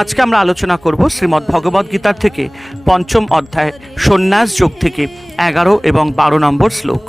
আজকে আমরা আলোচনা করব শ্রীমদ্ ভগবদ্ গীতার থেকে পঞ্চম অধ্যায়, সন্ন্যাস যোগ থেকে এগারো এবং বারো নম্বর শ্লোক।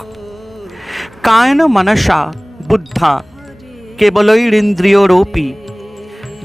কায়ন মনসা বুদ্ধা কেবলৈরিন্দ্রিয়রূপী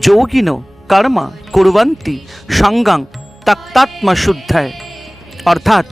যোগিন কর্ম কুর্বন্তি সঙ্গাং তক্তাত্মশুদ্ধায় অর্থাৎ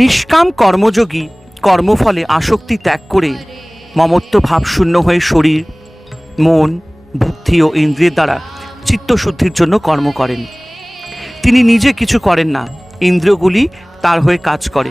নিষ্কাম কর্মযোগী কর্মফলে আসক্তি ত্যাগ করে মমত্ব ভাবশূন্য হয়ে শরীর, মন, বুদ্ধি ও ইন্দ্রিয়ের দ্বারা চিত্তশুদ্ধির জন্য কর্ম করেন। তিনি নিজে কিছু করেন না, ইন্দ্রিয়গুলি তার হয়ে কাজ করে।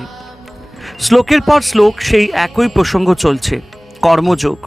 শ্লোকের পর শ্লোক সেই একই প্রসঙ্গ চলছে, কর্মযোগ।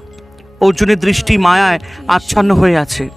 অর্জুনের দৃষ্টি মায়ায় আচ্ছন্ন হয়ে আছে।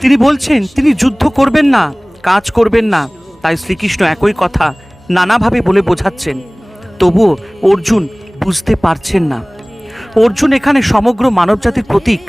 তিনি বলছেন, তিনি যুদ্ধ করবেন না, কাজ করবেন না। তাই শ্রীকৃষ্ণ একই কথা নানাভাবে বলে বোঝাচ্ছেন। তবুও অর্জুন বুঝতে পারছেন না। অর্জুন এখানে সমগ্র মানবজাতির প্রতীক।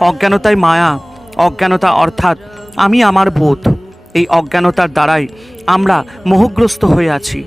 অজ্ঞানতায় মায়া, অজ্ঞানতা অর্থাৎ আমি আমার বোধ। এই অজ্ঞানতার দ্বারাই আমরা মোহগ্রস্ত হয়ে আছি।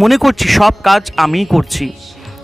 মনে করছি সব কাজ আমিই করছি।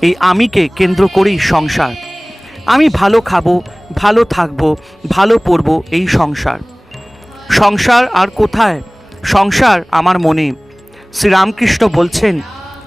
এই আমিকে কেন্দ্র করেই সংসার। আমি ভালো খাব, ভালো থাকব, ভালো পরবো এই সংসার। সংসার আর কোথায়? সংসার আমার মনে। শ্রীরামকৃষ্ণ বলছেন,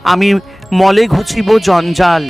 আমি মলে ঘুচিব জঞ্জাল।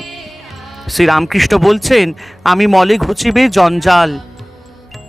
শ্রীরামকৃষ্ণ বলছেন, আমি মলে ঘুচিবে জঞ্জাল।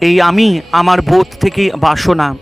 এই আমি আমার বোধ থেকেই বাসনা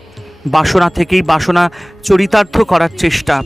বাসনা থেকেই বাসনা চরিতার্থ করার চেষ্টা,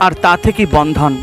আর তা থেকেই বন্ধন।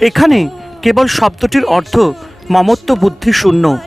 এখানে কেবল শব্দটির অর্থ মমত্ব বুদ্ধি শূন্য।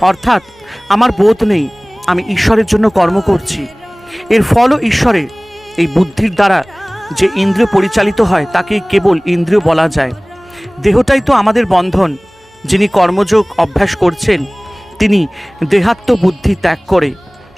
অর্থাৎ আমার বোধ নেই, আমি ঈশ্বরের জন্য কর্ম করছি। এর ফলও ঈশ্বরের এই বুদ্ধির দ্বারা যে ইন্দ্রিয় পরিচালিত হয় তাকে কেবল ইন্দ্রিয় বলা যায়। দেহটাই তো আমাদের বন্ধন, যিনি কর্মযোগ অভ্যাস করছেন তিনি দেহাত্ম বুদ্ধি ত্যাগ করে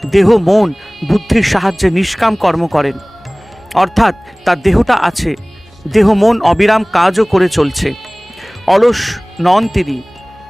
দেহ, মন, বুদ্ধির সাহায্যে নিষ্কাম কর্ম করেন। অর্থাৎ তার দেহটা আছে। দেহ, মন অবিরাম কাজও করে চলছে। অলস নন তিনি।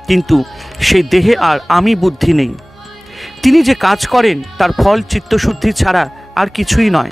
কিন্তু সেই দেহে আর আমি বুদ্ধি নেই। তিনি যে কাজ করেন, তার ফল চিত্তশুদ্ধি ছাড়া আর কিছুই নয়।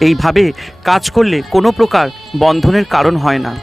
এইভাবে কাজ করলে কোনো প্রকার বন্ধনের কারণ হয় না।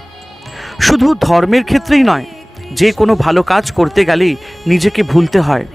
শুধু ধর্মের ক্ষেত্রেই নয় যে কোনো ভালো কাজ করতে গেলেই নিজেকে ভুলতে হয়।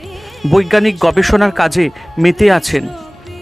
বৈজ্ঞানিক গবেষণার কাজে মেতে আছেন।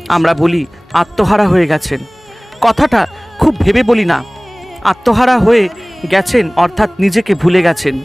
আমরা বলি, আত্মহারা হয়ে গেছেন। কথাটা খুব ভেবে বলি না। আত্মহারা হয়ে গেছেন অর্থাৎ নিজেকে ভুলে গেছেন।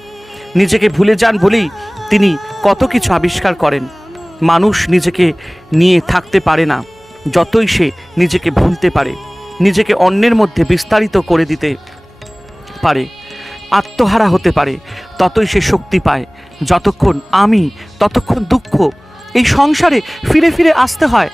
নিজেকে ভুলে যান বলেই তিনি কত কিছু আবিষ্কার করেন। মানুষ নিজেকে নিয়ে থাকতে পারে না, যতই সে নিজেকে ভুলতে পারে। নিজেকে অন্যের মধ্যে বিস্তারিত করে দিতে পারে। আত্মহারা হতে পারে। ততই সে শক্তি পায়। যতক্ষণ আমি, ততক্ষণ দুঃখ এই সংসারে ফিরে ফিরে আসতে হয়।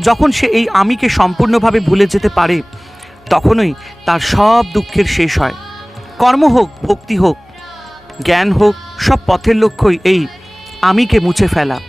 যখন সে এই আমিকে সম্পূর্ণভাবে ভুলে যেতে পারে, তখনই তার সব দুঃখের শেষ হয়। কর্ম হোক, ভক্তি হোক, জ্ঞান হোক, সব পথের লক্ষ্যই এই আমিকে মুছে ফেলা।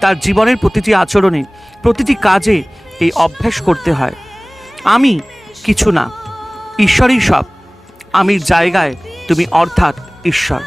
তার জীবনের প্রতিটি আচরণে, প্রতিটি কাজে এই অভ্যাস করতে হয়। আমি কিছু না, ঈশ্বরই সব। আমির জায়গায় তুমি অর্থাৎ ঈশ্বর।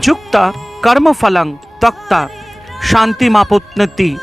যুক্তা কর্মফলং তক্তা শান্তিমাপোন্নতি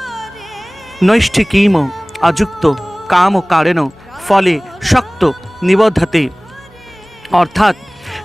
নৈষ্ঠিকীম অযুক্ত কাম কারেণ ফলে শক্ত নিবদ্ধতে। অর্থাৎ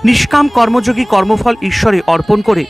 নিষ্কাম কর্মযোগী কর্মফল ঈশ্বরে অর্পণ করে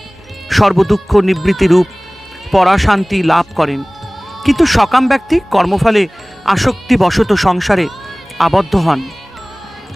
সর্বদুঃখ নিবৃত্তি রূপ পরাশান্তি লাভ করেন। কিন্তু সকাম ব্যক্তি কর্মফলে আসক্তিবশত সংসারে আবদ্ধ হন।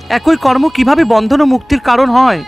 একই কর্ম কীভাবে বন্ধন ও মুক্তির কারণ হয়?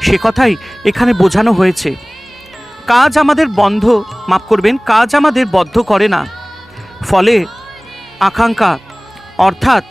সে কথাই এখানে বোঝানো হয়েছে। কাজ আমাদের বন্ধ, মাফ করবেন, কাজ আমাদের বদ্ধ করে না। ফলে আকাঙ্ক্ষা, অর্থাৎ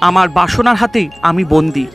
আমার বাসনার হাতে আমি বন্দি।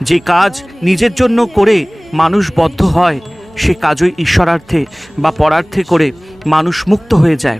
যে কাজ নিজের জন্য করে মানুষ বদ্ধ হয়, সে কাজই ঈশ্বরার্থে বা পরার্থে করে মানুষ মুক্ত হয়ে যায়।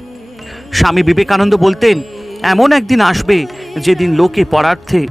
স্বামী বিবেকানন্দ বলতেন, এমন একদিন আসবে যেদিন লোকে পরার্থে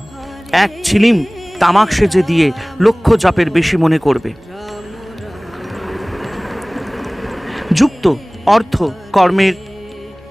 এক ছিলিম তামাক সেজে দিয়ে লক্ষ জপের বেশি মনে করবে। যুক্ত অর্থ কর্মের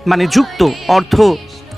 মানে যুক্ত অর্থ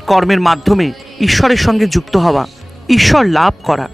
কর্মের মাধ্যমে ঈশ্বরের সঙ্গে যুক্ত হওয়া, ঈশ্বর লাভ করা।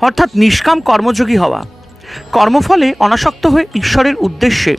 অর্থাৎ নিষ্কাম কর্মযোগী হওয়া। কর্মফলে অনাসক্ত হয়ে ঈশ্বরের উদ্দেশ্যে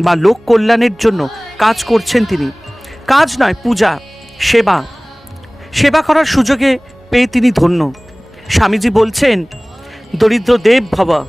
বা লোক কল্যাণের জন্য কাজ করছেন তিনি। কাজ নয়, পূজা, সেবা। সেবা করার সুযোগে পেয়ে তিনি ধন্য। স্বামীজি বলছেন, দরিদ্র দেব ভাবা,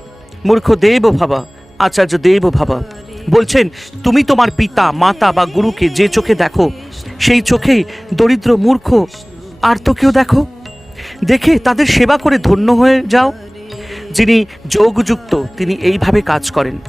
মূর্খ দেব ভাবা, আচার্য দেব ভাবা। বলছেন, তুমি তোমার পিতা, মাতা বা গুরুকে যে চোখে দেখো, সেই চোখেই দরিদ্র মূর্খ আর তো কেউ দেখো। দেখে তাদের সেবা করে ধন্য হয়ে যাও। যিনি যোগযুক্ত, তিনি এইভাবে কাজ করেন।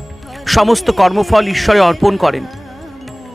সমস্ত কর্মফল ঈশ্বরে অর্পণ করেন।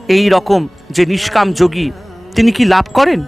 এই রকম যে নিষ্কাম যোগী, তিনি কি লাভ করেন?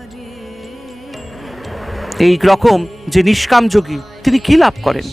এই রকম যে নিষ্কাম যোগী তিনি কি লাভ করেন?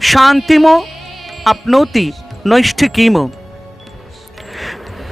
শান্তিম আপনতি নৈষ্ঠিকিম।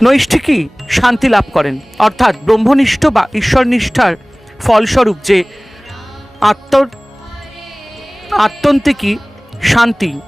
নৈষ্ঠিকই শান্তি লাভ করেন। অর্থাৎ ব্রহ্মনিষ্ঠ বা ঈশ্বরনিষ্ঠার ফলস্বরূপ যে আত্ম আত্যন্তিকী শান্তি।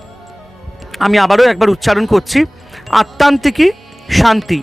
আমি আবারও একবার উচ্চারণ করছি। আত্মান্তিকী শান্তি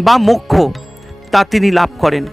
বা মোক্ষ, তা তিনি লাভ করেন।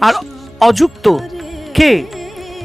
আর অযুক্ত কে?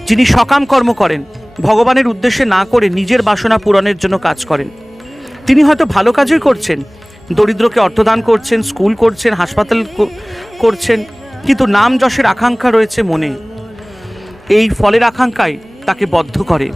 যিনি সকাম কর্ম করেন, ভগবানের উদ্দেশ্যে না করে নিজের বাসনা পূরণের জন্য কাজ করেন। তিনি হয়তো ভালো কাজই করছেন, দরিদ্রকে অর্থদান করছেন, স্কুল করছেন, হাসপাতাল করছেন, কিন্তু নাম যশের আকাঙ্ক্ষা রয়েছে মনে। এই ফলের আকাঙ্ক্ষায় তাকে বদ্ধ করে।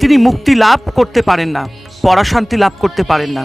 তিনি মুক্তি লাভ করতে পারেন না, পরাশান্তি লাভ করতে পারেন না।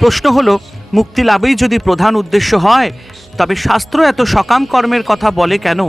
প্রশ্ন হলো, মুক্তি লাভই যদি প্রধান উদ্দেশ্য হয়, তবে শাস্ত্র এত সকাম কর্মের কথা বলে কেন?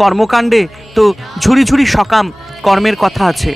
কর্মকাণ্ডে তো ঝুড়ি ঝুড়ি সকাম কর্মের কথা আছে।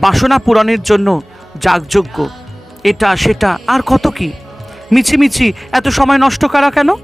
বাসনা পূরণের জন্য যাগযজ্ঞ। এটা, সেটা, আর কত কি? মিছিমিছি এত সময় নষ্ট করা কেন?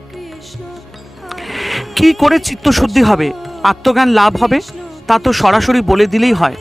কি করে চিত্তশুদ্ধি হবে? আত্মজ্ঞান লাভ হবে? তা তো সরাসরি বলে দিলেই হয়।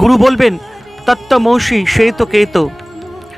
গুরু বলবেন তত্ত্বমৌসি শ্বেত কেতু।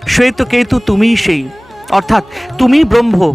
শ্বেত কেতু, তুমিই সেই। অর্থাৎ তুমি ব্রহ্ম।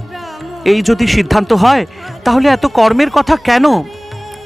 এই যদি সিদ্ধান্ত হয়, তাহলে এত কর্মের কথা কেন?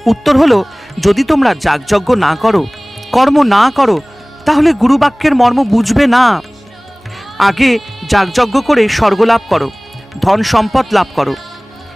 উত্তর হলো যদি তোমরা যাগযজ্ঞ না করো, কর্ম না করো, তাহলে গুরুবাক্যের মর্ম বুঝবে না। আগে যাগযজ্ঞ করে স্বর্গলাভ করো, ধন সম্পদ লাভ করো,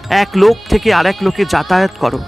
এক লোক থেকে আর এক লোকে যাতায়াত করো।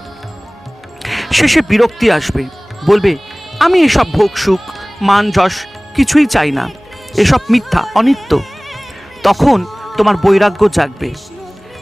শেষে বিরক্তি আসবে, বলবে, আমি এসব ভোগ, সুখ, মান, যশ কিছুই চাই না, এসব মিথ্যা, অনিত্য। তখন তোমার বৈরাগ্য জাগবে।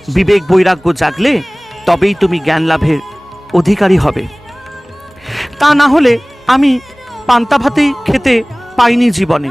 বিবেক বৈরাগ্য জাগলে তবেই তুমি জ্ঞান লাভের অধিকারী হবে। তা না হলে আমি পান্তা ভাতেই খেতে পাইনি জীবনে।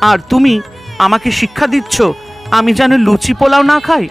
আর তুমি আমাকে শিক্ষা দিচ্ছ, আমি যেন লুচি পোলাও না খাই?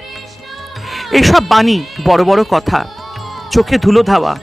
এসব বাণী বড় বড় কথা। চোখে ধুলো ধাওয়া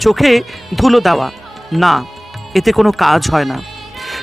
চোখে ধুলো দেওয়া। না, এতে কোনো কাজ হয় না।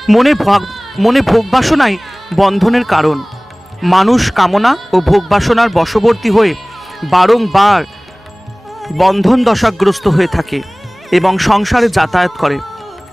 মনে ভোগ মনে ভোগ বাসনাই বন্ধনের কারণ। মানুষ কামনা ও ভোগ বাসনার বশবর্তী হয়ে বারংবার বন্ধন দশাগ্রস্ত হয়ে থাকে। এবং সংসারে যাতায়াত করে।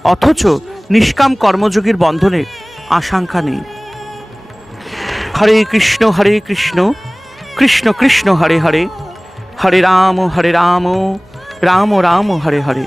অথচ নিষ্কাম কর্মযোগীর বন্ধনের আশঙ্কা নেই। হরে কৃষ্ণ হরে কৃষ্ণ কৃষ্ণ কৃষ্ণ, হরে হরে হরে রাম হরে রাম রাম রাম, হরে হরে।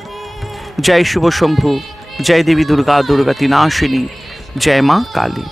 জয় শুভ শম্ভু, জয় দেবী দুর্গা দুর্গাতি নাশিনী জয় মা কালী।